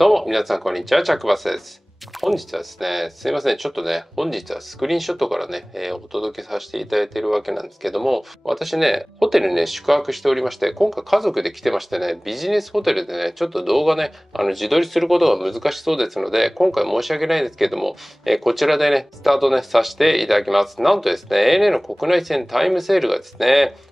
どうも皆さんこんにちは、チャックバスです。本日はですね、すいません。ちょっとね、本日はスクリーンショットからね、えー、お届けさせていただいているわけなんですけども、私ね、ホテルにね、宿泊しておりまして、今回家族で来てましてね、ビジネスホテルでね、ちょっと動画ね、あの、自撮りすることが難しそうですので、今回申し訳ないですけども、えー、こちらでね、スタートね、させていただきます。なんとですね、ANA の国内線タイムセールがですね、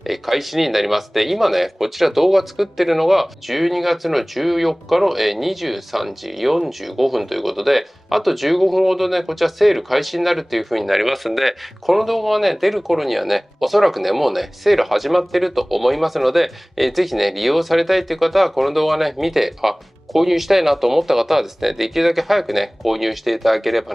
えー、開始になります。で、今ね、こちら動画作ってるのが、12月の14日の、え、23時45分ということで、あと15分ほどね、こちらセール開始になるっていう風になりますんで、この動画がね、出る頃にはね、おそらくね、もうね、セール始まってると思いますので、えー、ぜひね、利用されたいという方は、この動画ね、見て、あ、購入したいなと思った方はですね、できるだけ早くね、購入していただければ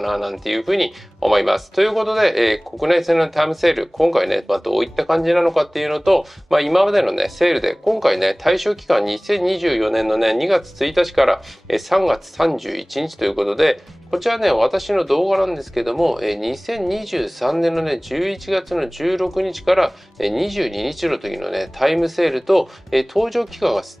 な、なんていうふうに思います。ということで、えー、国内線のタイムセール、今回ね、まあ、どういった感じなのかっていうのと、まあ、今までのね、セールで、今回ね、対象期間2024年のね、2月1日から3月31日ということで、こちらね、私の動画なんですけども、2023年のね、11月の16日から22日の時のね、タイムセールと登場期間がです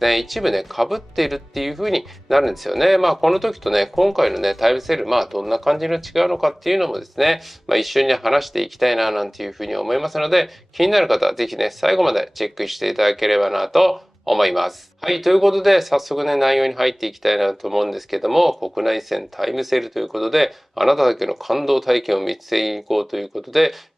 ね、一部ね、被っているっていう風になるんですよね。まあ、この時とね、今回のね、タイムセール、まあ、どんな感じの違うのかっていうのもですね、まあ、一緒に、話していきたいな、なんていう風に思いますので、気になる方はぜひね、最後までチェックしていただければなと思います。はい。ということで、早速ね、内容に入っていきたいなと思うんですけども、国内線タイムセールということで、あなただけの感動体験を見つけに行こうということで、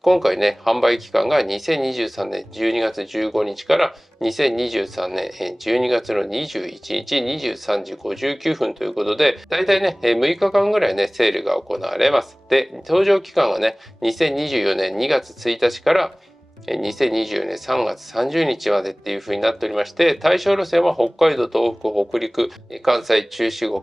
今回ね、販売期間が2023年12月15日から2023年12月の21日23時59分ということで、だいたいね、6日間ぐらいね、セールが行われます。で、登場期間はね、2024年2月1日から2020年3月30日までっていうふうになっておりまして対象路線は北海道東北北陸関西中四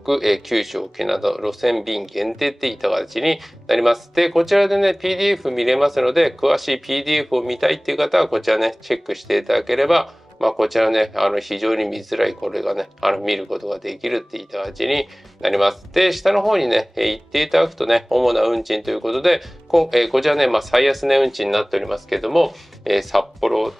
国九州沖など路線便限定っていった形になります。でこちらでね PDF 見れますので詳しい PDF を見たいっていう方はこちらねチェックしていただければまあ、こちらね、あの非常に見づらいこれがね、あの見ることができるっていった形になります。で、下の方にね、行っていただくとね、主な運賃ということで、こ,、え、こちらね、まあ、最安値運賃になっておりますけれども、え、札幌、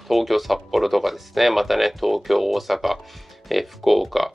東京、札幌とかですね、またね、東京、大阪、え、福岡、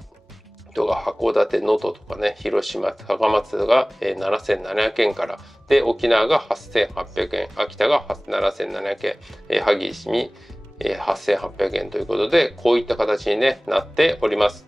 とか函館、能登とかね、広島、高松が、えー、7700円から、で、沖縄が8800円、秋田が7700円、えー、萩市にえ8800円ということで、こういった形に、ね、なっております。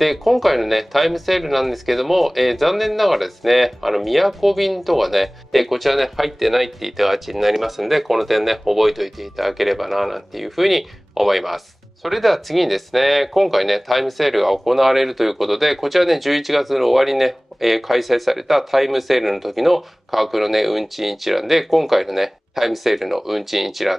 で、今回のね、タイムセールなんですけども、えー、残念ながらですね、あの、宮古便とかね、えー、こちらね、入ってないって言った形になりますんで、この点ね、覚えておいていただければな、なんていうふうに思います。それでは次にですね、今回ね、タイムセールが行われるということで、こちらね、11月の終わりね、えー、開催されたタイムセールの時の価格のね、運賃一覧で、今回のね、タイムセールの運賃一覧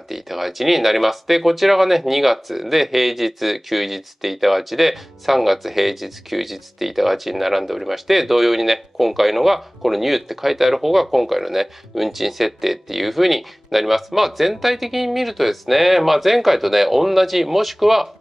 っていった形になります。で、こちらがね、2月で平日、休日っていった形で、3月平日、休日っていった形に並んでおりまして、同様にね、今回のが、このニューって書いてある方が今回のね、運賃設定っていう風になります。まあ全体的に見るとですね、まあ前回とね、同じ、もしくは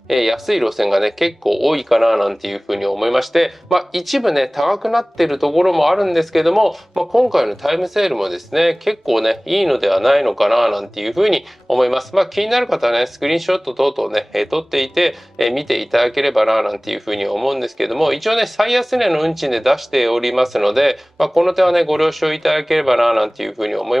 え安い路線がね、結構多いかななんていうふうに思いまして、まあ一部ね、高くなってるところもあるんですけども、まあ今回のタイムセールもですね、結構ね、いいのではないのかななんていうふうに思います。まあ気になる方はね、スクリーンショット等々ね、え撮っていて、え見ていただければななんていうふうに思うんですけども、一応ね、最安値の運賃で出しておりますので、まあこの点はね、ご了承いただければななんていうふうに思い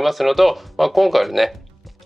ますのと、まあ今回のね、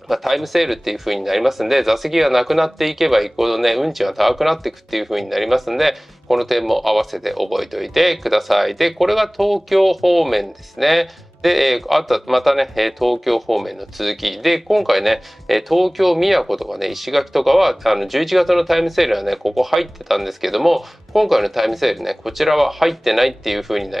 まあ、タイムセールっていう風になりますんで座席がなくなっていけばいくほどね運賃は高くなっていくっていう風になりますんでこの点も合わせて覚えておいてください。でこれが東京方面ですね。で、えー、あとまたね、え東京方面の続き。で今回ね、え東京宮古とかね石垣とかはあの11月のタイムセールはねここ入ってたんですけども今回のタイムセールねこちらは入ってないっていう風にな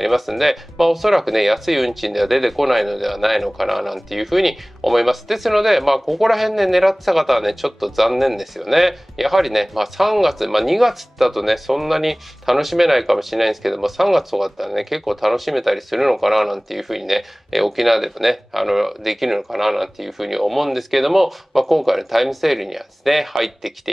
りますんで、まあ、おそらくね安い運賃では出てこないのではないのかななんていう風に思います。ですのでまあここら辺ね狙ってた方はねちょっと残念ですよね。やはりね、まあ、3月、まあ、2月だとねそんなに楽しめないかもしれないんですけども3月とかだったらね結構楽しめたりするのかななんていう風にねえ沖縄でもねあのできるのかななんていうふうに思うんですけれども、まあ、今回のタイムセールにはですね入ってきて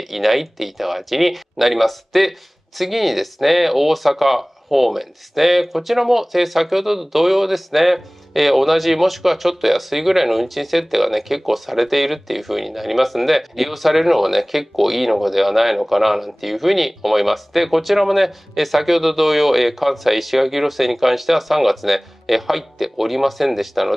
いないっていった形になります。で次にですね大阪方面ですねこちらも先ほどと同様ですねえー、同じもしくはちょっと安いぐらいの運賃設定がね、結構されているっていう風になりますんで、利用されるのがね、結構いいのではないのかななんていう風に思います。で、こちらもね、え先ほど同様、え関西石垣路線に関しては3月ね、え入っておりませんでしたの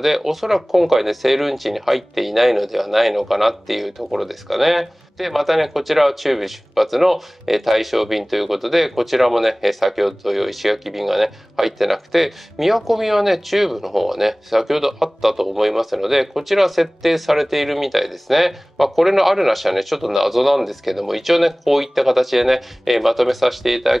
で、おそらく今回ね、セール運賃に入っていないのではないのかなっていうところですかね。で、またね、こちらは中部出発の、え対象便ということで、こちらもね、え先ほどという石垣便がね、入ってなくて、宮古便はね、中部の方はね、先ほどあったと思いますので、こちら設定されているみたいですね。まあ、これのあるなしはね、ちょっと謎なんですけども、一応ね、こういった形でね、えまとめさせていただ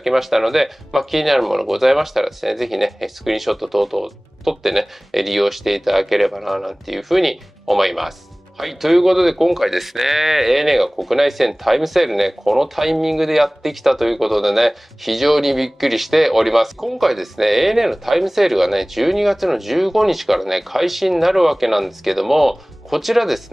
きましたので、まあ、気になるものございましたらですね、是非ね、スクリーンショット等々を撮ってね、利用していただければな、なんていうふうに思います。はい。ということで今回ですね、ANA が国内線タイムセールね、このタイミングでやってきたということでね、非常にびっくりしております。今回ですね、ANA のタイムセールがね、12月の15日からね、開始になるわけなんですけども、こちらです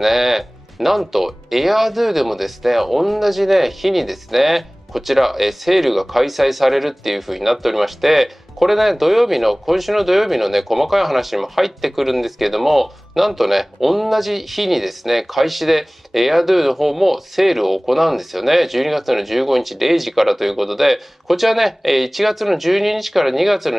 ね、なんと AirDo でもですね、同じね、日にですね、こちら、えセールが開催されるっていう風になっておりまして、これね土曜日の今週の土曜日のね細かい話にも入ってくるんですけどもなんとね同じ日にですね開始でエアドゥの方もセールを行うんですよね。12月の15日0時からということでこちらね1月の12日から2月の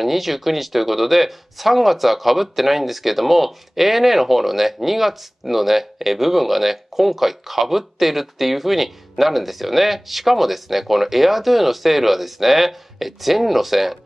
29日ということで3月はかぶってないんですけども ANA の方のね2月のね部分がね今回かぶっているっていう風になるんですよね。しかもですねこのエアドゥのセールはですね全路線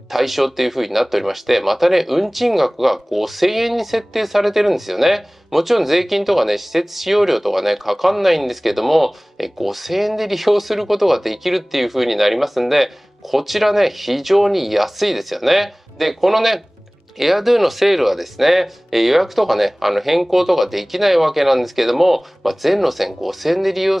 対象っていう風になっておりまして、またね、運賃額が5000円に設定されてるんですよね。もちろん税金とかね、施設使用料とかね、かかんないんですけども、5000円で利用することができるっていう風になりますんで、こちらね、非常に安いですよね。で、このね、エアドゥのセールはですね、予約とかね、あの変更とかできないわけなんですけども、まあ、全路線5000で利用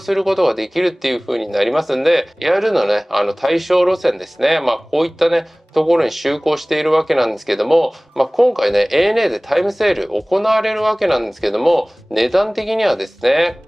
することができるっていう風になりますんで、エアドゥのね、あの対象路線ですね、まあこういったね、ところに就航しているわけなんですけども、まあ、今回ね ANA でタイムセール行われるわけなんですけども値段的にはですね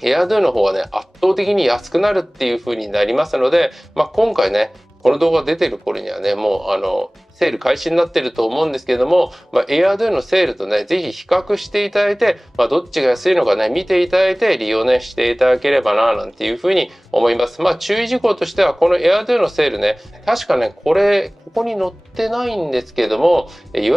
エアドゥの方はね圧倒的に安くなるっていう風になりますので、まあ、今回ねこの動画出てる頃にはねもうあのセール開始になってると思うんですけれども、まあ、エアドゥのセールとね、ぜひ比較していただいて、まあ、どっちが安いのかね、見ていただいて利用ね、していただければな、なんていうふうに思います。まあ、注意事項としては、このエアドゥのセールね、確かね、これ、ここに載ってないんですけども、予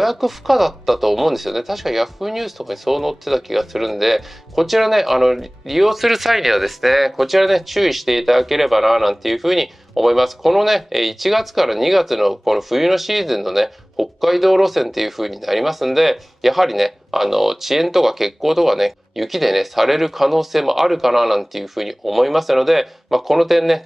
約不可だったと思うんですよね。確か Yahoo ニュースとかにそう載ってた気がするんで、こちらね、あの、利用する際にはですね、こちらね、注意していただければな、なんていうふうに思います。このね、1月から2月のこの冬のシーズンのね、北海道路線っていう風になりますんで、やはりね、あの、遅延とか欠航とかね、雪でね、される可能性もあるかななんていうふうに思いますので、まあ、この点ね、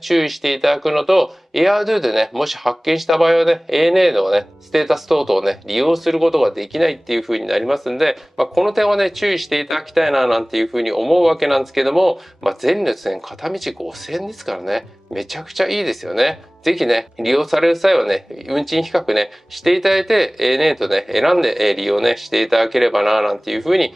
注意していただくのと、AirDo でね、もし発見した場合はね、ANA のね、ステータス等々をね、利用することができないっていうふうになりますんで、まあ、この点はね、注意していただきたいななんていうふうに思うわけなんですけども、まあ、前列線片道5000円ですからね、めちゃくちゃいいですよね。ぜひね、利用される際はね、運賃比較ね、していただいて、ANA とね、選んで利用ね、していただければな、なんていうふうに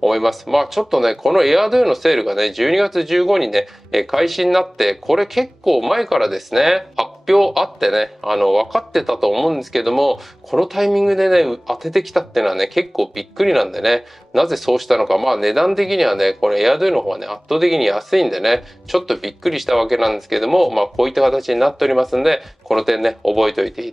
思います。まあちょっとね、この AirDo のセールがね、12月15にね、開始になって、これ結構前からですね、発表あってね、あの、分かってたと思うんですけども、このタイミングでね、当ててきたっていうのはね、結構びっくりなんでね、なぜそうしたのか、まあ値段的にはね、この AirDo の方はね、圧倒的に安いんでね、ちょっとびっくりしたわけなんですけども、まあこういった形になっておりますんで、この点ね、覚えておいてい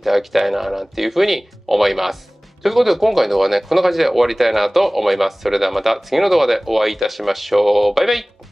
ただきたいな、なんていうふうに思います。ということで今回の動画はね、こんな感じで終わりたいなと思います。それではまた次の動画でお会いいたしましょう。バイバイ